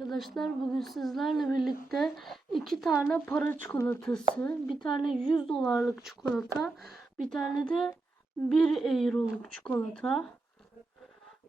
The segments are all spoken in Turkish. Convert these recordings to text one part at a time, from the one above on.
Arkadaşlar bugün sizlerle birlikte iki tane para çikolatası, bir tane 100 dolarlık çikolata, bir tane de 1 euroluk çikolata.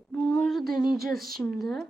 Bunları deneyeceğiz şimdi.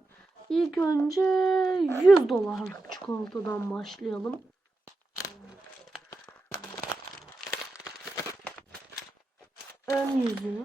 İlk önce 100 dolarlık çikolatadan başlayalım. Ön yüzü.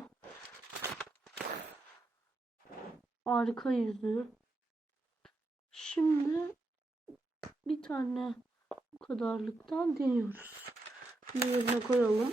Arka yüzü. Şimdi bir tane bu kadarlıktan deniyoruz. Şimdi yerine koyalım.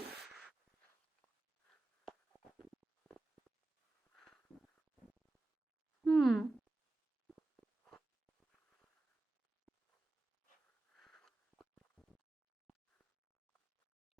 Hmm.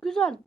Güzel.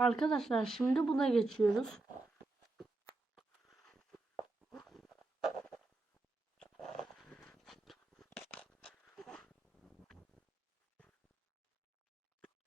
Arkadaşlar şimdi buna geçiyoruz.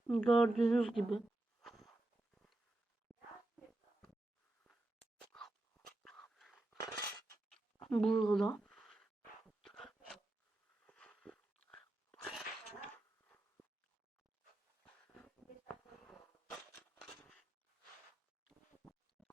Gördüğünüz gibi. Burada.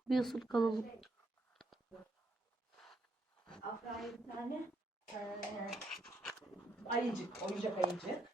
Bir ısırık alalım. Afra'ya bir tane eee ayıcık, oyuncak ayıcık.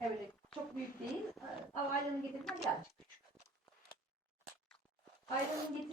Evet, çok büyük değil ama ayranın getirdiğinden birazcık küçük.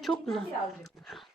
Çok güzel. birazcık küçük.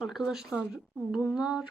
Arkadaşlar bunlar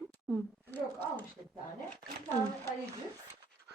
Yok almış bir tane. Bir tane ayıcık.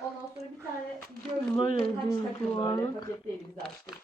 Ondan sonra bir tane gözlük. Böyle bir takım böyle paketleyip biz açtık.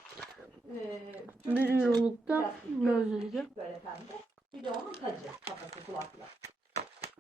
Eee, bir euroluk da plastik gözlüğü. böyle pembe. Bir de onun tacı, kafası, kulaklı.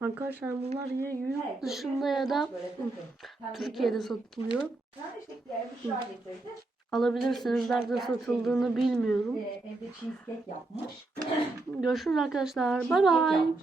Arkadaşlar bunlar ya yurt Evet, dışında ya da Türkiye'de satılıyor. Yani işte e, Büşra getirdi. Alabilirsiniz. Nerede satıldığını bilmiyorum. E, evde cheesecake yapmış. Görüşürüz arkadaşlar. Bay bay.